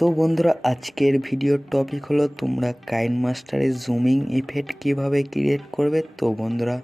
তো বন্ধুরা, আজকের ভিডিওর টপিক হলো তোমরা কাইন মাস্টারের জুমিং ইফেক্ট কীভাবে ক্রিয়েট করবে। তো বন্ধুরা,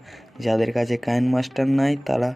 যাদের কাছে কাইন মাস্টার নাই, তারা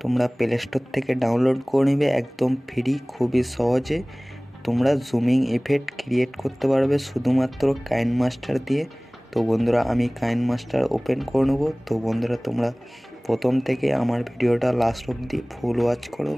তোমরা প্লে স্টোর থেকে ডাউনলোড করে নেবে, একদম ফ্রি খুবই সহজে। তোমরা জুমিং ইফেক্ট ক্রিয়েট করতে পারবে শুধুমাত্র কাইন মাস্টার দিয়ে। তো বন্ধুরা, আমি কাইন মাস্টার ওপেন করে নেব। তো বন্ধুরা, তোমরা প্রথম থেকে আমার ভিডিওটা লাস্ট অবধি ফুল ওয়াচ করো।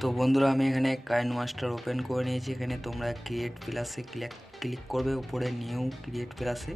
তো বন্ধুরা, আমি এখানে কাইন মাস্টার ওপেন করে নিয়েছি। এখানে তোমরা ক্রিয়েট প্লাসে ক্লিক ক্লিক করবে উপরে নিউ ক্রিয়েট প্লাসে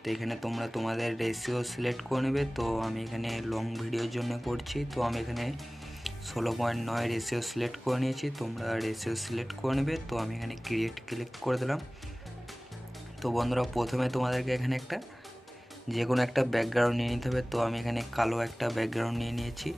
তো এখানে তোমরা তোমাদের রেশিও সিলেক্ট করে নেবে। তো আমি এখানে লং ভিডিওর জন্য করছি। তো আমি এখানে ষোলো পয়েন্ট নয় রেশিও সিলেক্ট করে নিয়েছি। তোমরা রেশিও সিলেক্ট করে নেবে। তো আমি এখানে ক্রিয়েট ক্লিক করে দিলাম। তো বন্ধুরা, প্রথমে তোমাদেরকে এখানে একটা যে কোনো একটা ব্যাকগ্রাউন্ড নিয়ে নিতে হবে। তো আমি এখানে কালো একটা ব্যাকগ্রাউন্ড নিয়ে নিয়েছি।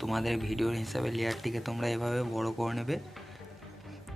তোমাদের ভিডিওর হিসাবে লেয়ারটিকে তোমরা এভাবে বড় করে নেবে।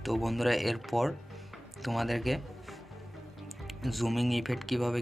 তো বন্ধুরা, এরপর তোমাদেরকে জুমিং ইফেক্ট কীভাবে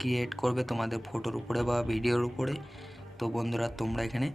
ক্রিয়েট করবে তোমাদের ফটোর উপরে বা ভিডিওর উপরে। তো বন্ধুরা, তোমরা এখানে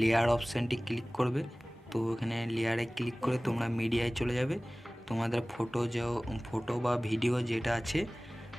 লেয়ার অপশানটি ক্লিক করবে। তো এখানে লেয়ারে ক্লিক করে তোমরা মিডিয়ায় চলে যাবে। তোমাদের ফটো যে ফটো বা ভিডিও যেটা আছে,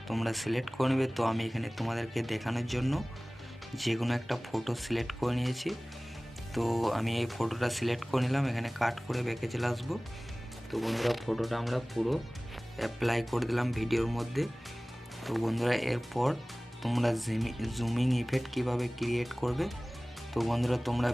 তোমরা সিলেক্ট করে নেবে। তো আমি এখানে তোমাদেরকে দেখানোর জন্য যে কোনো একটা ফটো সিলেক্ট করে নিয়েছি। তো আমি এই ফটোটা সিলেক্ট করে নিলাম, এখানে কাট করে বেঁকে চলে আসব। তো বন্ধুরা ফটোটা আমরা পুরো অ্যাপ্লাই করে দিলাম ভিডিওর মধ্যে। তো বন্ধুরা, এরপর তোমরা জুমিং ইফেক্ট কীভাবে ক্রিয়েট করবে? তো বন্ধুরা, তোমরা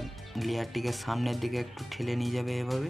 লেয়ারটিকে সামনের দিকে একটু ঠেলে নিয়ে যাবে এভাবে।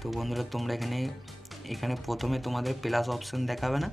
তো বন্ধুরা, তোমরা এখানে এখানে প্রথমে তোমাদের প্লাস অপশান দেখাবে না।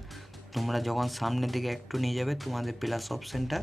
তোমরা যখন সামনের দিকে একটু নিয়ে যাবে, তোমাদের প্লাস অপশানটা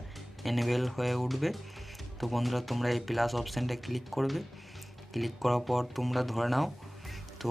এনেবেল হয়ে উঠবে। তো বন্ধুরা, তোমরা এই প্লাস অপশানটা ক্লিক করবে। ক্লিক করার পর তোমরা ধরে নাও, তো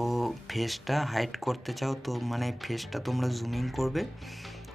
ফেসটা হাইড করতে চাও, তো মানে ফেসটা তোমরা জুমিং করবে।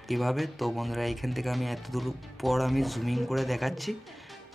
কীভাবে তো বন্ধুরা এইখান থেকে আমি এত দূর পর আমি জুমিং করে দেখাচ্ছি।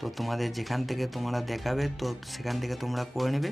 তো তোমাদের যেখান থেকে তোমরা দেখাবে, তো সেখান থেকে তোমরা করে নেবে।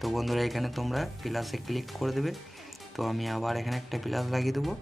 তো বন্ধুরা, এখানে তোমরা প্লাসে ক্লিক করে দেবে। তো আমি আবার এখানে একটা প্লাস লাগিয়ে দেবো।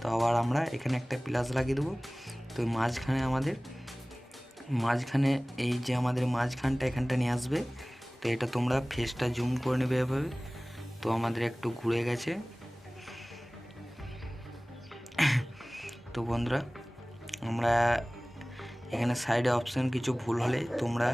তো আবার আমরা এখানে একটা প্লাস লাগিয়ে দেবো। তো মাঝখানে আমাদের মাঝখানে এই যে আমাদের মাঝখানটা এখানটা নিয়ে আসবে, তো এটা তোমরা ফেসটা জুম করে নেবে এভাবে। তো আমাদের একটু ঘুরে গেছে। তো বন্ধুরা, আমরা এখানে সাইডে অপশান কিছু ভুল হলে তোমরা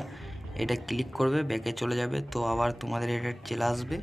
এটা ক্লিক করবে ব্যাকে চলে যাবে, তো আবার তোমাদের এটা চলে আসবে।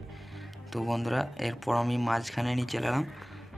তো বন্ধুরা, এরপর আমি মাঝখানে নিয়ে চলে এলাম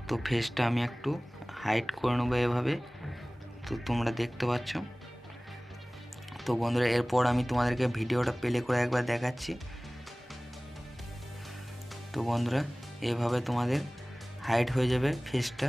তো ফেসটা আমি একটু হাইট করে নেব এভাবে। তো তোমরা দেখতে পাচ্ছ। তো বন্ধুরা, এরপর আমি তোমাদেরকে ভিডিওটা প্লে করে একবার দেখাচ্ছি। তো বন্ধুরা, এভাবে তোমাদের হাইট হয়ে যাবে ফেসটা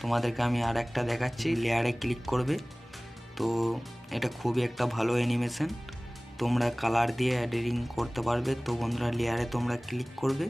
তোমাদেরকে আমি আর একটা দেখাচ্ছি লেয়ারে ক্লিক করবে। তো এটা খুবই একটা ভালো অ্যানিমেশন তোমরা কালার দিয়ে এডিটিং করতে পারবে। তো বন্ধুরা লেয়ারে তোমরা ক্লিক করবে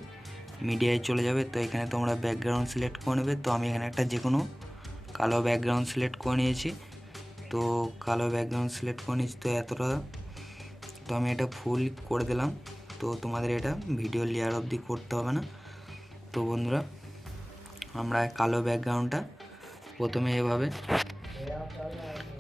মিডিয়ায় চলে যাবে। তো এখানে তোমরা ব্যাকগ্রাউন্ড সিলেক্ট করে নেবে। তো আমি এখানে একটা যে কোনো কালো ব্যাকগ্রাউন্ড সিলেক্ট করে নিয়েছি। তো কালো ব্যাকগ্রাউন্ড সিলেক্ট করে নিচ্ছি তো এতটা, তো আমি এটা ফুল করে দিলাম। তো তোমাদের এটা ভিডিও লেয়ার অবধি করতে হবে না। তো বন্ধুরা, আমরা কালো ব্যাকগ্রাউন্ডটা প্রথমে এভাবে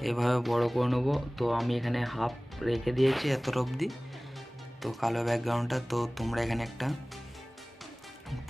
এভাবে বড় করে নেব। তো আমি এখানে হাফ রেখে দিয়েছি এতটা অবধি। তো কালো ব্যাকগ্রাউন্ডটা তো তোমরা এখানে একটা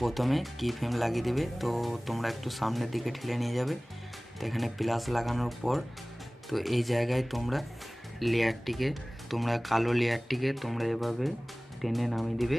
প্রথমে কি ফ্রেম লাগিয়ে দেবে। তো তোমরা একটু সামনের দিকে ঠেলে নিয়ে যাবে। তো এখানে প্লাস লাগানোর পর তো এই জায়গায় তোমরা লেয়ারটিকে, তোমরা কালো লেয়ারটিকে তোমরা এভাবে টেনে নামিয়ে দিবে।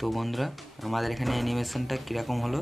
তো বন্ধুরা, আমাদের এখানে অ্যানিমেশনটা কীরকম হলো?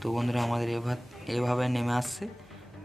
তো বন্ধুরা, আমাদের এভাবে এভাবে নেমে আসছে।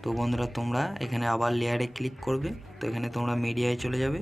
তো বন্ধুরা, তোমরা এখানে আবার লেয়ারে ক্লিক করবে। তো এখানে তোমরা মিডিয়ায় চলে যাবে।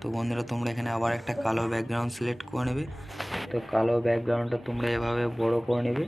তো বন্ধুরা, তোমরা এখানে আবার একটা কালো ব্যাকগ্রাউন্ড সিলেক্ট করে নেবে। তো কালো ব্যাকগ্রাউন্ডটা তোমরা এভাবে বড় করে নেবে।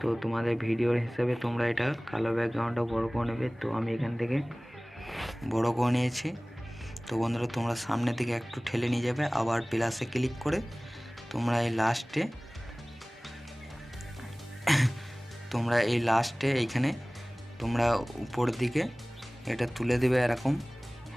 তো তোমাদের ভিডিওর হিসাবে তোমরা এটা কালো ব্যাকগ্রাউন্ডটা বড় করে নেবে। তো আমি এখান থেকে বড় করে নিয়েছি। তো বন্ধুরা, তোমরা সামনের দিকে একটু ঠেলে নিয়ে যাবে। আবার প্লাসে ক্লিক করে তোমরা এই লাস্টে তোমরা এই লাস্টে এইখানে তোমরা উপর দিকে এটা তুলে দেবে, এরকম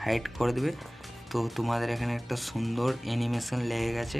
হাইট করে দেবে। তো তোমাদের এখানে একটা সুন্দর অ্যানিমেশন লেগে গেছে।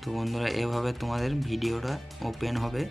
তো বন্ধুরা, এভাবে তোমাদের ভিডিওটা ওপেন হবে।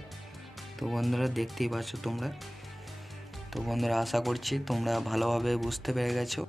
তো বন্ধুরা, দেখতেই পাচ্ছ তোমরা। তো বন্ধুরা, আশা করছি তোমরা ভালোভাবে বুঝতে পেরে গেছো।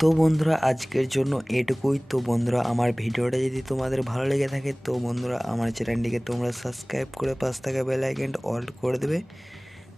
তো বন্ধুরা, আজকের জন্য এটুকুই। তো বন্ধুরা, আমার ভিডিওটা যদি তোমাদের ভালো লেগে থাকে, তো বন্ধুরা, আমার চ্যানেলটিকে তোমরা সাবস্ক্রাইব করে পাশ থাকা বেল আইকনটা করে দেবে।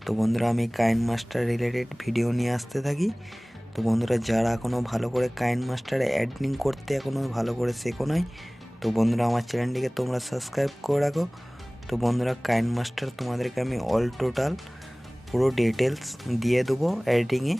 তো বন্ধুরা, আমি কাইন মাস্টার রিলেটেড ভিডিও নিয়ে আসতে থাকি। তো বন্ধুরা, যারা এখনও ভালো করে কাইন মাস্টারে অ্যাডিং করতে এখনও ভালো করে শেখো নাই, তো বন্ধুরা, আমার চ্যানেলটিকে তোমরা সাবস্ক্রাইব করে রাখো। তো বন্ধুরা, কাইন মাস্টার তোমাদেরকে আমি অল টোটাল পুরো ডিটেলস দিয়ে দেবো এডিটিংয়ে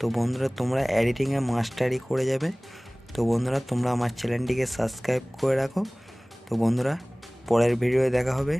তো বন্ধুরা, তোমরা এডিটিংয়ে মাস্টারি করে যাবে। তো বন্ধুরা, তোমরা আমার চ্যানেলটিকে সাবস্ক্রাইব করে রাখো। তো বন্ধুরা, পরের ভিডিওয়ে দেখা হবে।